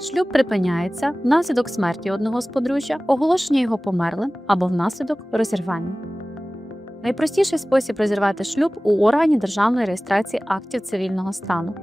шлюб припиняється внаслідок смерті одного з подружжя, оголошення його померлим або внаслідок розірвання. Найпростіший спосіб розірвати шлюб у органі державної реєстрації актів цивільного стану,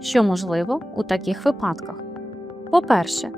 що можливо у таких випадках. По-перше,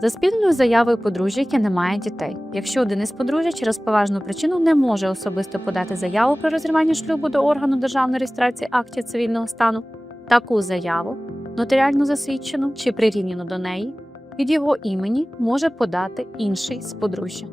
за спільною заявою подружжя, яке не має дітей, якщо один із подружжя через поважну причину не може особисто подати заяву про розірвання шлюбу до органу державної реєстрації актів цивільного стану, таку заяву, нотаріально засвідчену чи прирівняну до неї, від його імені може подати інший з подружжя.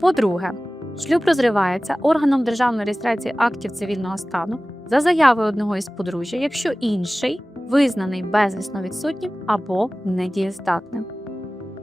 По-друге, шлюб розривається органом державної реєстрації актів цивільного стану за заявою одного із подружжя, якщо інший визнаний безвісно відсутнім або недієздатним.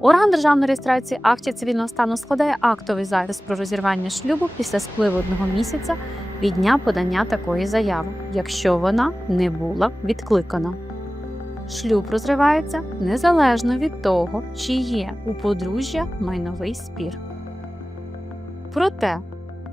Орган державної реєстрації актів цивільного стану складає актовий запис про розірвання шлюбу після спливу одного місяця від дня подання такої заяви, якщо вона не була відкликана. Шлюб розривається незалежно від того, чи є у подружжя майновий спір. Проте,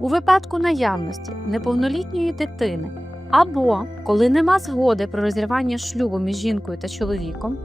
у випадку наявності неповнолітньої дитини або коли нема згоди про розірвання шлюбу між жінкою та чоловіком,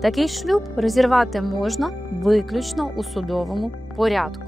такий шлюб розірвати можна виключно у судовому порядку.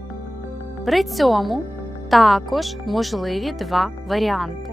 При цьому також можливі два варіанти.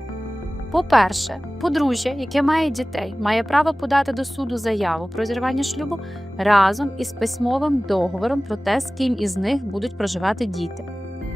По-перше, подружжя, яке має дітей, має право подати до суду заяву про розірвання шлюбу разом із письмовим договором про те, з ким із них будуть проживати діти.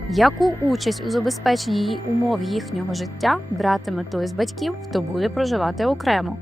Яку участь у забезпеченні її умов їхнього життя братиме той з батьків, хто буде проживати окремо,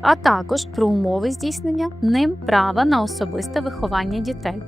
а також про умови здійснення ним права на особисте виховання дітей.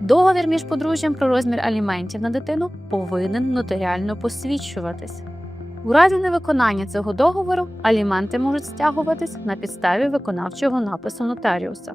Договір між подружжям про розмір аліментів на дитину повинен нотаріально посвідчуватись. У разі невиконання цього договору аліменти можуть стягуватись на підставі виконавчого напису нотаріуса.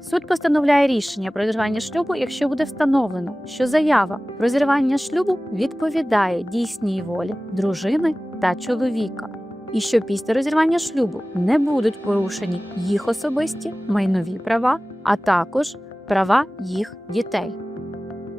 Суд постановляє рішення про розірвання шлюбу, якщо буде встановлено, що заява про зірвання шлюбу відповідає дійсній волі дружини та чоловіка, і що після розірвання шлюбу не будуть порушені їх особисті майнові права, а також права їх дітей.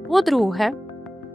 По-друге,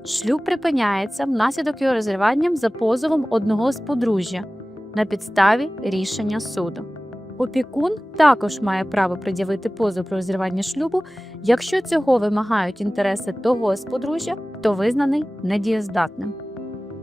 шлюб припиняється внаслідок його розірванням за позовом одного з подружжя на підставі рішення суду. Опікун також має право пред'явити позов про розірвання шлюбу, якщо цього вимагають інтереси того з подружжя, хто визнаний недієздатним.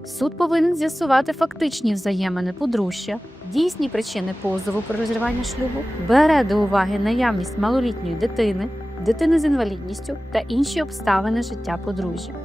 Суд повинен з'ясувати фактичні взаємини подружжя, дійсні причини позову про розірвання шлюбу, бере до уваги наявність малолітньої дитини, дитини з інвалідністю та інші обставини життя подружжя.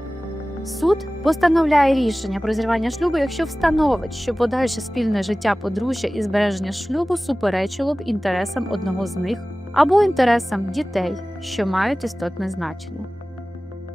Суд постановляє рішення про зірвання шлюбу, якщо встановить, що подальше спільне життя подружжя і збереження шлюбу суперечило б інтересам одного з них або інтересам дітей, що мають істотне значення.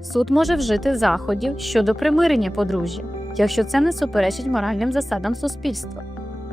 Суд може вжити заходів щодо примирення подружжя, якщо це не суперечить моральним засадам суспільства.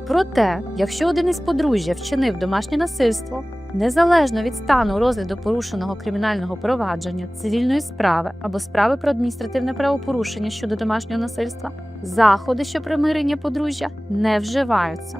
Проте, якщо один із подружжя вчинив домашнє насильство, Незалежно від стану розгляду порушеного кримінального провадження, цивільної справи або справи про адміністративне правопорушення щодо домашнього насильства, заходи, що примирення подружжя, не вживаються.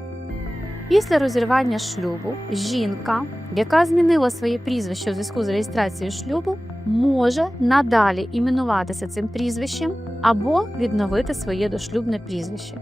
Після розірвання шлюбу жінка, яка змінила своє прізвище у зв'язку з реєстрацією шлюбу, може надалі іменуватися цим прізвищем або відновити своє дошлюбне прізвище.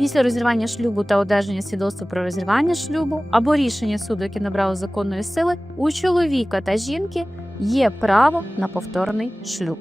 Після розірвання шлюбу та одержання свідоцтва про розірвання шлюбу або рішення суду, яке набрало законної сили, у чоловіка та жінки є право на повторний шлюб.